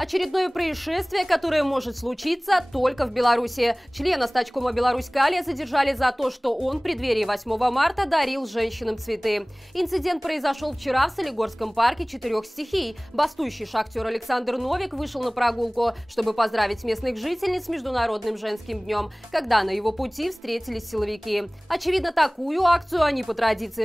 Очередное происшествие, которое может случиться только в Беларуси. Члена стачкома Беларусь Калия задержали за то, что он в преддверии 8 марта дарил женщинам цветы. Инцидент произошел вчера в Солигорском парке четырех стихий. Бастующий шахтер Александр Новик вышел на прогулку, чтобы поздравить местных жительниц с Международным женским днем, когда на его пути встретились силовики. Очевидно, такую акцию они по традиции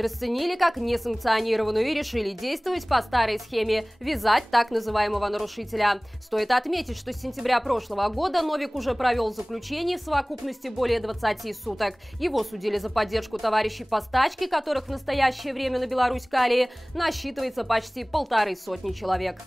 расценили как несанкционированную и решили действовать по старой схеме – вязать так называемого нарушителя. Стоит отметить, что с сентября прошлого года Новик уже провел заключение в совокупности более 20 суток. Его судили за поддержку товарищей по стачке, которых в настоящее время на Беларусь-Калии насчитывается почти полторы сотни человек.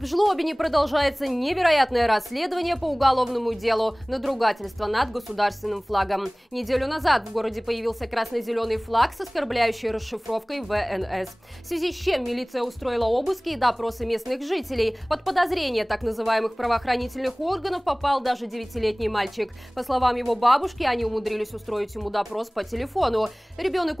В Жлобине продолжается невероятное расследование по уголовному делу надругательство над государственным флагом. Неделю назад в городе появился красно-зеленый флаг с оскорбляющей расшифровкой ВНС. В связи с чем милиция устроила обыски и допросы местных жителей. Под подозрение так называемых правоохранительных органов попал даже девятилетний мальчик. По словам его бабушки, они умудрились устроить ему допрос по телефону. Ребенок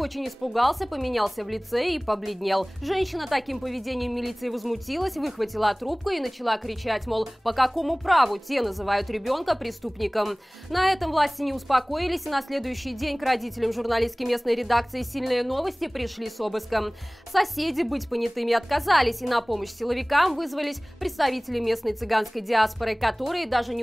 очень испугался, поменялся в лице и побледнел. Женщина таким поведением милиции возмутилась, выхватила трубку трубку и начала кричать, мол, по какому праву те называют ребенка преступником. На этом власти не успокоились, и на следующий день к родителям журналистки местной редакции «Сильные новости» пришли с обыском. Соседи быть понятыми отказались, и на помощь силовикам вызвались представители местной цыганской диаспоры, которые даже не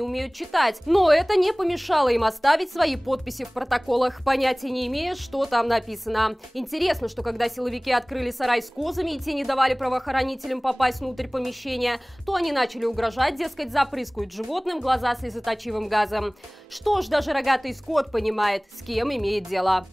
умеют читать. Но это не помешало им оставить свои подписи в протоколах, понятия не имея, что там написано. Интересно, что когда силовики открыли сарай с козами, и те не давали правоохранителям попасть внутрь помещения, то они начали угрожать, дескать, запрыскают животным глаза слезоточивым газом. Что ж, даже рогатый скот понимает, с кем имеет дело.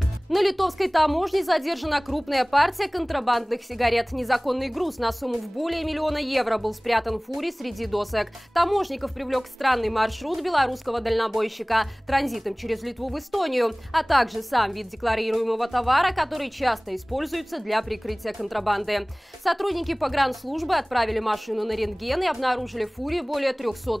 На литовской таможне задержана крупная партия контрабандных сигарет. Незаконный груз на сумму в более миллиона евро был спрятан в фуре среди досок. Таможников привлек странный маршрут белорусского дальнобойщика транзитом через Литву в Эстонию, а также сам вид декларируемого товара, который часто используется для прикрытия контрабанды. Сотрудники погранслужбы отправили машину на рентген и обнаружили в фуре более 300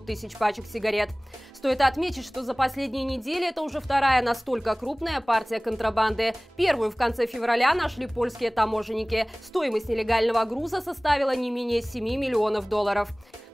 тысяч пачек сигарет. Стоит отметить, что за последние недели это уже вторая настолько крупная партия контрабанды контрабанды. Первую в конце февраля нашли польские таможенники. Стоимость нелегального груза составила не менее 7 миллионов долларов.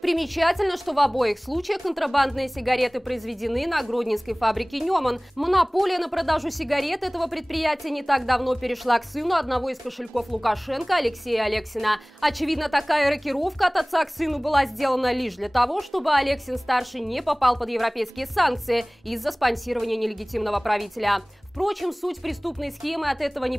Примечательно, что в обоих случаях контрабандные сигареты произведены на гродненской фабрике «Неман». Монополия на продажу сигарет этого предприятия не так давно перешла к сыну одного из кошельков Лукашенко, Алексея Алексина. Очевидно, такая рокировка от отца к сыну была сделана лишь для того, чтобы Алексин-старший не попал под европейские санкции из-за спонсирования нелегитимного правителя. Впрочем, суть преступной схемы от этого не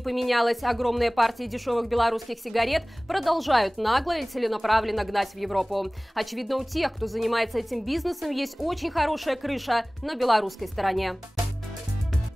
поменялась. Огромные партии дешевых белорусских сигарет продолжают нагло и целенаправленно гнать в Европу. Очевидно, у тех, кто занимается этим бизнесом, есть очень хорошая крыша на белорусской стороне.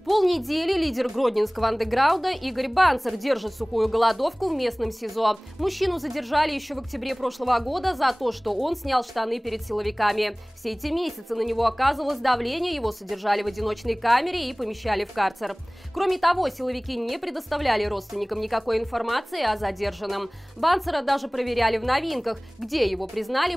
Полнедели лидер гродненского андеграуда Игорь Банцер держит сухую голодовку в местном СИЗО. Мужчину задержали еще в октябре прошлого года за то, что он снял штаны перед силовиками. Все эти месяцы на него оказывалось давление, его содержали в одиночной камере и помещали в карцер. Кроме того, силовики не предоставляли родственникам никакой информации о задержанном. Банцера даже проверяли в новинках, где его признали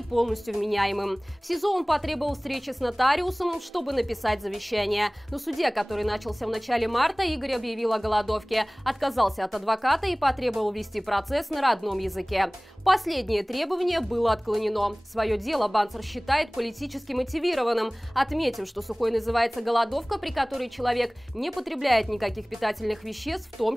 полностью вменяемым. В СИЗО он потребовал встречи с нотариусом, чтобы написать завещание. Но судья, который начался в начале марта Игорь объявил о голодовке, отказался от адвоката и потребовал вести процесс на родном языке. Последнее требование было отклонено. Свое дело Банцер считает политически мотивированным, отметив, что сухой называется голодовка, при которой человек не потребляет никаких питательных веществ, в том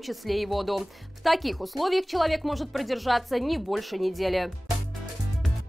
числе и воду. В таких условиях человек может продержаться не больше недели.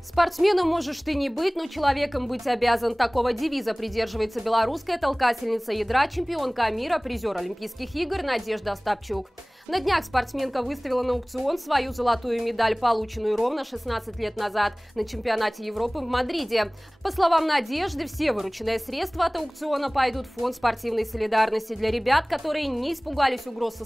Спортсменом можешь ты не быть, но человеком быть обязан. Такого девиза придерживается белорусская толкательница ядра, чемпионка мира, призер Олимпийских игр Надежда Остапчук. На днях спортсменка выставила на аукцион свою золотую медаль, полученную ровно 16 лет назад на чемпионате Европы в Мадриде. По словам Надежды, все вырученные средства от аукциона пойдут в фонд спортивной солидарности для ребят, которые не испугались угроз со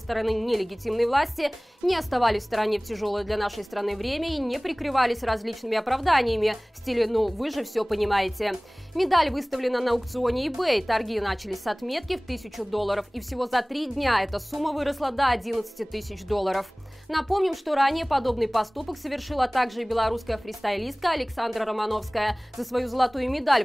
стороны нелегитимной власти, не оставались в стороне в тяжелое для нашей страны время и не прикрывались различными оправданиями в стиле «ну, вы же все понимаете». Медаль выставлена на аукционе eBay. Торги начались с отметки в 1000 долларов. И всего за три дня эта сумма выросла до 11 тысяч долларов. Напомним, что ранее подобный поступок совершила также и белорусская фристайлистка Александра Романовская. За свою золотую медаль,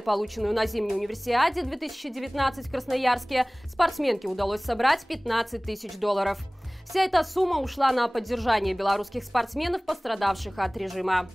полученную на зимней универсиаде 2019 в Красноярске, спортсменке удалось собрать 15 тысяч долларов. Вся эта сумма ушла на поддержание белорусских спортсменов, пострадавших от режима.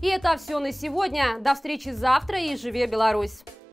И это все на сегодня. До встречи завтра и живи Беларусь!